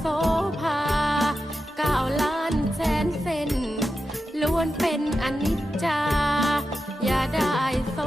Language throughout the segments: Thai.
โสภาเก้าล้านแสนเซนล้วนเป็นอนิจจา อย่าได้โศ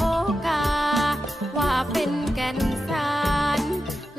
กา ว่าเป็นแก่นสาร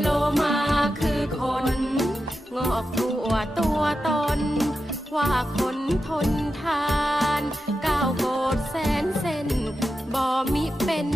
โลมาคือคน งอกทั่วตัวตน ว่าคนทนทาน ก้าวโกดแสนเส้นบ่มิเป็น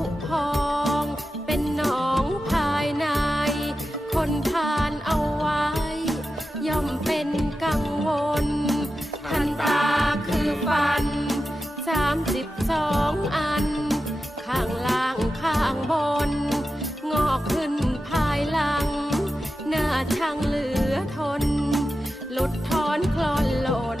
หลุดทอนคลอนหล่น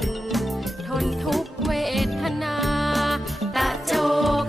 ทนทุกเวทนา ตะโจ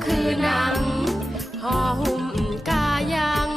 คือหนังห่อหุ้มกายัง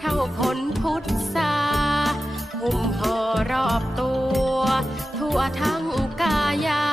เท่าผลพุทธาหุ้มห่อรอบตัว ทั่วทั้งกายา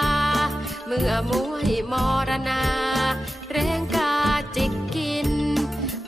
เมื่อมวยมรณา แรงกาจิกกิน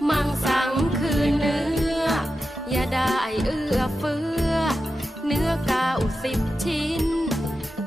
มังสังคือเนื้อ อย่าได้เอื้อเฟื้อ สิบชิ้น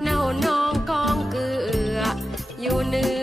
เน่านองกองเกลือ อยู่เนื้อ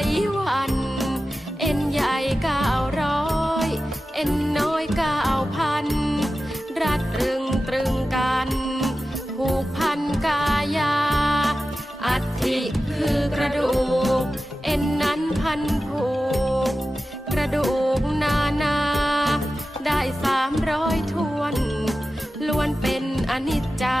อนิจจา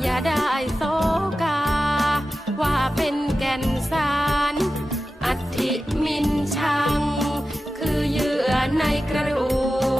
อย่าได้โศกา ว่าเป็นแก่นสารอัติมินชัง คือเหยื่อในกระดู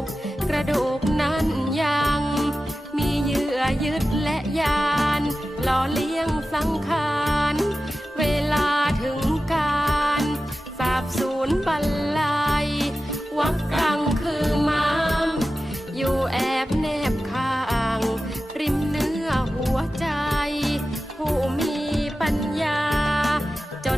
ก กระดูกนั้นยัง มีเหยื่อยึดและยานหล่อเลี้ยงสังขาร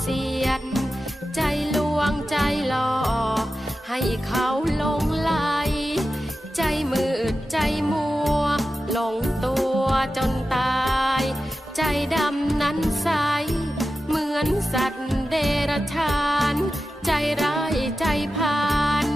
เสียด ใจลวงใจหลอกให้เขาหลงไหลใจมืดใจมัว หลงตัวจนตาย ใจดำนั้นใส เหมือนสัตว์เดรัจฉาน ใจร้ายใจพาน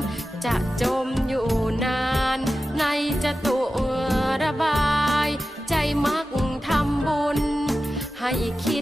จะจมอยู่นาน ในจะตุระบาย ใจมักทำบุญ ให้คิด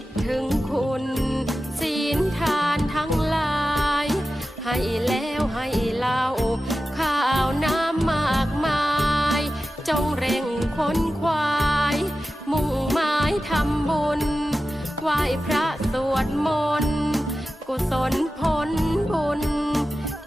กุศลผลบุญ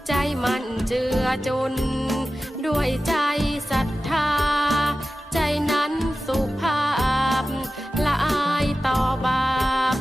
ใจมันเจือจุน ด้วยใจศรัทธา ใจนั้นสุภาพ ละอายต่อบาป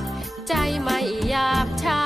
ใจไม่หยาบช้า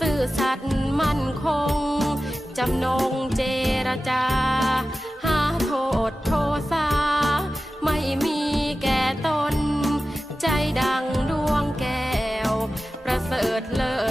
ซื่อสัตย์มั่นคง จำนงเจรจา หาโทษโทษาไม่มีแก่ตน ใจดังดวงแก้ว ประเสริฐเลิศ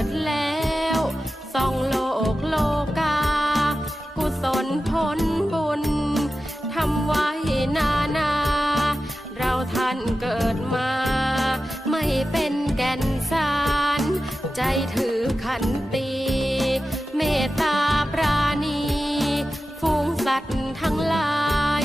ทั้งหลาย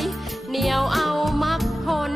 เหนียวเอามักผล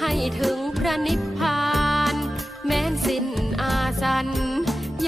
ให้ถึงพระนิพพาน แม้นสิ้นอาสัน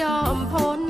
ยอมพ้น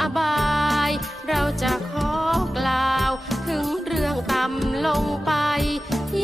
อบาย เราจะขอกล่าว ถึงเรื่องต่ำลงไป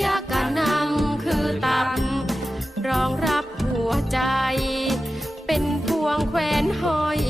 ยากกะนังคือต่ำรองรับหัวใจ เป็นพวงแควนห้อย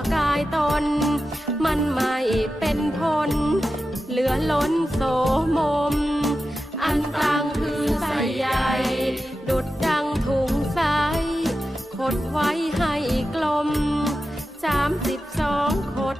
ากายตน มันไม่เป็นผลเหลือล้นโสมม อันตังคือใส่ใหญ่ ดุดดังถุงใสขดไว้ให้กลมสามสิบสองขด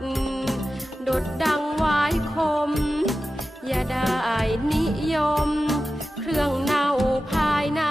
ดุดดังไว้คม อย่าได้นิยม เครื่องเน่าภายใน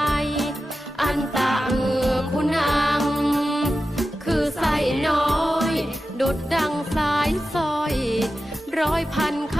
อันตะเอือคุณัง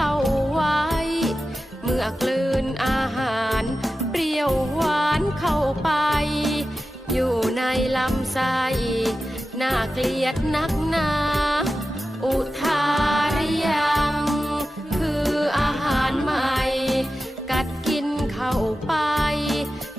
เข้าไว้ เมื่อกลืนอาหาร เปรี้ยวหวานเข้าไป อยู่ในลำไส้น่าเกลียดนักหนา อุทาริยัง คืออาหารใหม่ กัดกินเข้าไป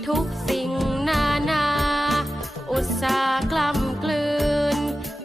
ทุกสิ่งนานา อุตสากล้ำกลืน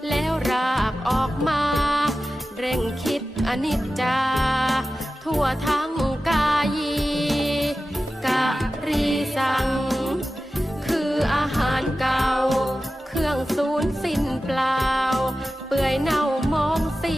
แล้วรากออกมา เร่งคิดอนิจจา ทั่วทั้งกายีกะรีสัง คืออาหารเก่า เครื่องสูญสิ้นเปล่า เปื่อยเน่ามองสี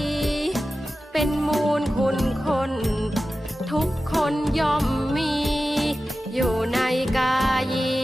เป็นมูลคุณคน ทุกคนย่อมมี อยู่ในกายี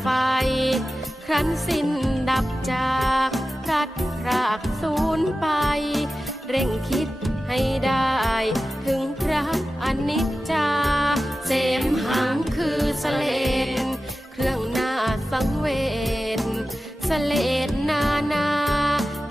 ไฟ ครั้นสิ้นดับจากพลัดรากสูญไป เร่งคิดให้ได้ ถึงพระอนิจจา เสมหังคือสเลน เครื่องหน้าสังเวชสเลดนานา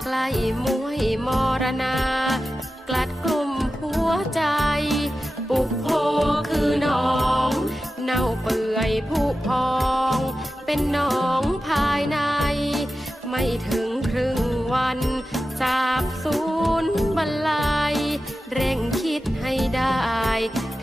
ใกล้มวยมรณา กลัดกลุ่มหัวใจ ปุกโพคือหนอง เน่าเปื่อยผุพอง เป็นหนองภายใน ไม่ถึงครึ่งวันสาบสูญบรรลัย เร่งคิดให้ได้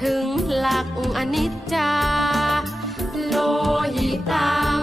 ถึงหลักอนิจจา โลหิตัง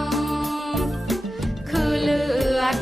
คือเลือด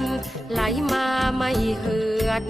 ไหลมาไม่เหือด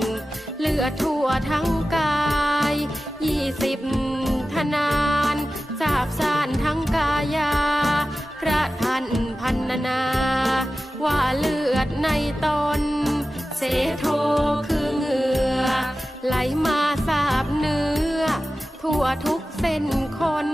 เลือดทั่วทั้งกายยี่สิบทนานสาบสานทั้งกายา พระท่านพันนา ว่าเลือดในตน เสโทคือเหงื่อ ไหลมาสาบเนื้อ ทั่วทุกเส้นคน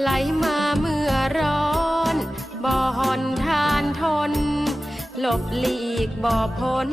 ไหลมาเมื่อร้อนบ่หอนทานทน หลบหลีกบ่อพ้น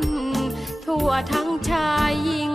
ทั่วทั้งชายหญิง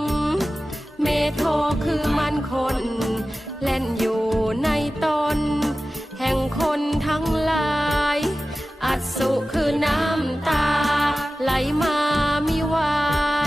เมโทคือมันคน เล่นอยู่ในตน แห่งคนทั้งหลาย อัสุคือน้ำตา ไหลมามิวา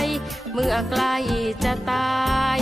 ย เมื่อใกล้จะตาย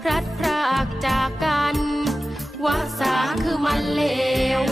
พลัดพรากจากกันวาสาคือมันเลว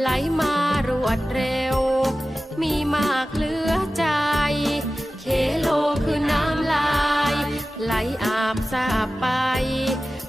ไหลมารวดเร็ว มีมากเหลือใจ เคโลคือน้ำลาย ไหลอาบสาบไป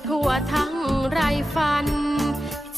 ทั่วทั้งไรฟัน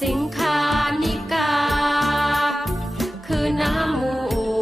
สิงคานิกา คือน้ำมู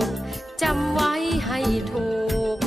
กจำไว้ให้ถูก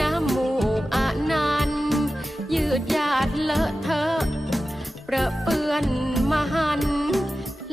น้ำมูกอนันยืดยาดเลอะเทอะเปรอะเปื้อนมหัน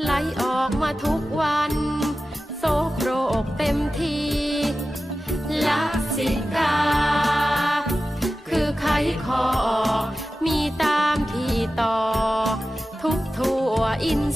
ไหลออกมาทุกวัน โซโครกเต็มที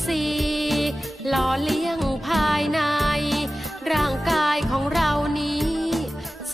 ทรีย์หล่อเลี้ยงภายใน ร่างกายของเรานี้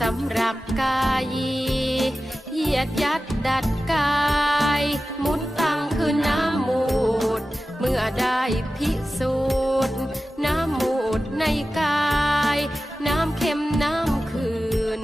สำหรับกายเหยียดยัดดัดกาย มุดตังคือน้ำมูด เมื่อได้พิสูจน์น้ำมูดในกาย น้ำเค็มน้ำคืน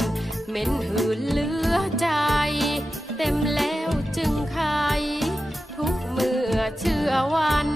เหม็นหืนเหลือใจ เต็มแล้วจึงไขทุกเมื่อเชื่อวัน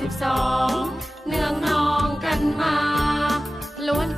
สิบสองเนื่องนองกันมาล้วน